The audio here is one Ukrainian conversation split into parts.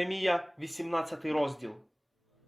Єремія, 18 розділ.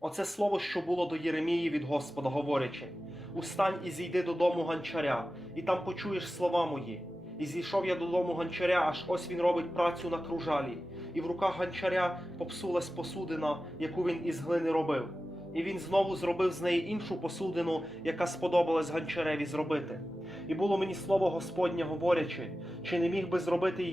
Оце слово, що було до Єремії від Господа, говорячи: Устань і зійди додому ганчаря, і там почуєш слова мої. І зійшов я додому ганчаря, аж ось він робить працю на кружалі, і в руках ганчаря попсулась посудина, яку він із глини робив. І він знову зробив з неї іншу посудину, яка сподобалась ганчареві зробити. І було мені слово Господнє, говорячи, чи не міг би зробити і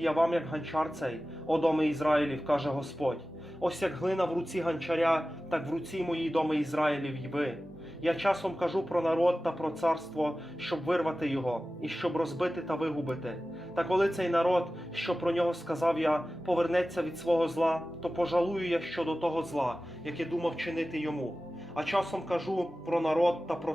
я вам, як ганчар цей, о доми Ізраїлів, каже Господь. Ось як глина в руці ганчаря, так в руці моїй доми Ізраїлів й ви. Я часом кажу про народ та про царство, щоб вирвати його, і щоб розбити та вигубити. Та коли цей народ, що про нього сказав я, повернеться від свого зла, то пожалую я щодо того зла, яке думав чинити йому. А часом кажу про народ та про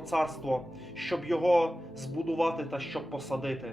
царство, щоб його збудувати та щоб посадити.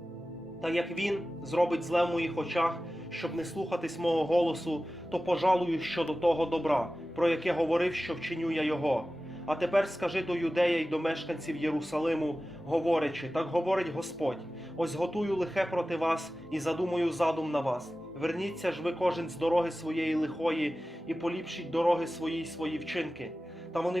Та як він зробить зле в моїх очах, щоб не слухатись мого голосу, то пожалую щодо того добра, про яке говорив, що вчиню я його. А тепер скажи до юдея й до мешканців Єрусалиму, говорячи, так говорить Господь: ось готую лихе проти вас і задумаю задум на вас. Верніться ж ви кожен з дороги своєї лихої і поліпшіть дороги свої свої вчинки. Та вони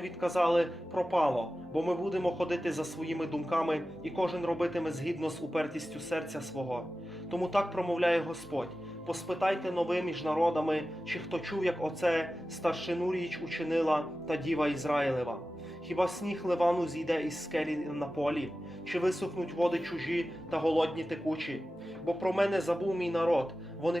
відказали пропало, бо ми будемо ходити за своїми думками, і кожен робитиме згідно з упертістю серця свого. Тому так промовляє Господь: поспитайте нови між народами, чи хто чув, як оце старшину річ учинила та діва Ізраїлева. Хіба сніг Ливану зійде із скелі на полі, чи висохнуть води чужі та голодні текучі? Бо про мене забув мій народ, вони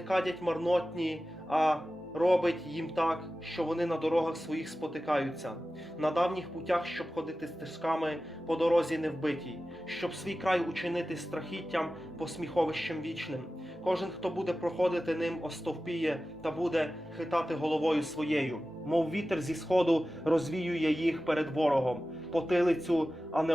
кадять марнотні, а робить їм так, що вони на дорогах своїх спотикаються, на давніх путях, щоб ходити стежками по дорозі невбитій, щоб свій край учинити страхіттям посміховищем вічним. Кожен, хто буде проходити ним, остовпіє та буде хитати головою своєю, мов вітер зі сходу розвіює їх перед ворогом, потилицю, а не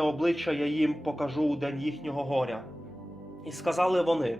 обличчя я їм покажу у день їхнього горя. І сказали вони: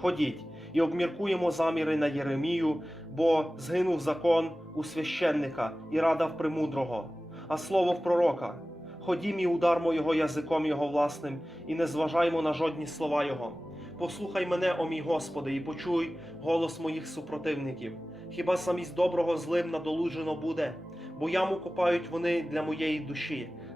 Ходіть і обміркуємо заміри на Єремію, бо згинув закон у священника і рада в премудрого, а слово в пророка. Ходім і удармо його язиком його власним, і не зважаймо на жодні слова його. Послухай мене, о мій Господи, і почуй голос моїх супротивників. Хіба замість доброго злим надолужено буде, бо яму копають вони для моєї душі.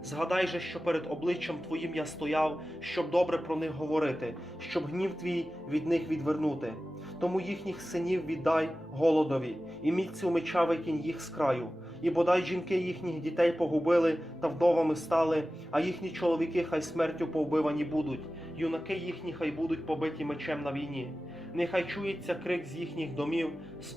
Згадай же, що перед обличчям Твоїм я стояв, щоб добре про них говорити, щоб гнів твій від них відвернути. Тому їхніх синів віддай голодові, і мітцю меча викинь їх з краю. І бодай жінки їхніх дітей погубили та вдовами стали, а їхні чоловіки хай смертю повбивані будуть, юнаки їхні хай будуть побиті мечем на війні. Нехай чується крик з їхніх домів, з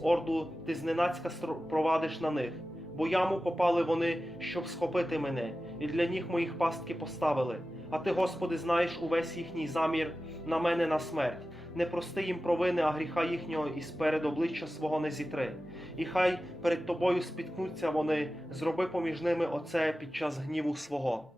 орду ти зненацька провадиш на них. Бо яму копали вони, щоб схопити мене, і для ніг моїх пастки поставили. А ти, Господи, знаєш увесь їхній замір на мене на смерть. Не прости їм провини, а гріха їхнього і сперед обличчя свого не зітри. І хай перед тобою спіткнуться вони, зроби поміж ними оце під час гніву свого.